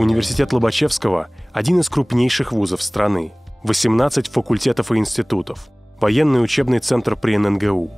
Университет Лобачевского – один из крупнейших вузов страны. 18 факультетов и институтов. Военный учебный центр при ННГУ.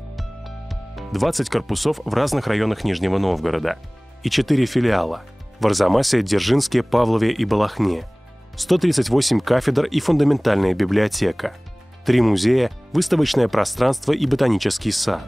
20 корпусов в разных районах Нижнего Новгорода. И 4 филиала – в Арзамасе, Дзержинске, Павлове и Балахне. 138 кафедр и фундаментальная библиотека. Три музея, выставочное пространство и ботанический сад.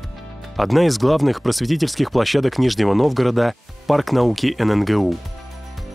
Одна из главных просветительских площадок Нижнего Новгорода – парк науки ННГУ –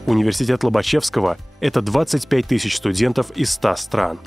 Университет Лобачевского – это 25 тысяч студентов из 100 стран.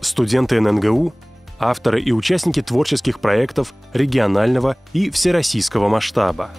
Студенты ННГУ – авторы и участники творческих проектов регионального и всероссийского масштаба.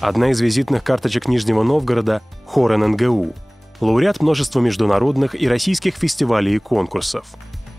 Одна из визитных карточек Нижнего Новгорода – хор ННГУ, лауреат множества международных и российских фестивалей и конкурсов.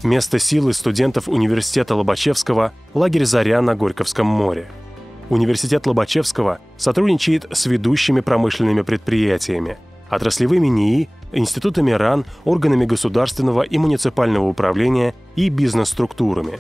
Место силы студентов Университета Лобачевского – лагерь «Заря» на Горьковском море – Университет Лобачевского сотрудничает с ведущими промышленными предприятиями, отраслевыми НИИ, институтами РАН, органами государственного и муниципального управления и бизнес-структурами.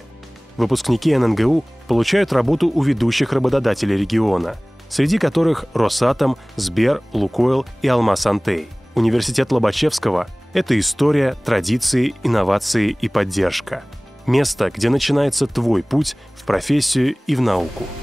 Выпускники ННГУ получают работу у ведущих работодателей региона, среди которых Росатом, Сбер, Лукойл и Алмаз-Антей. Университет Лобачевского – это история, традиции, инновации и поддержка. Место, где начинается твой путь в профессию и в науку –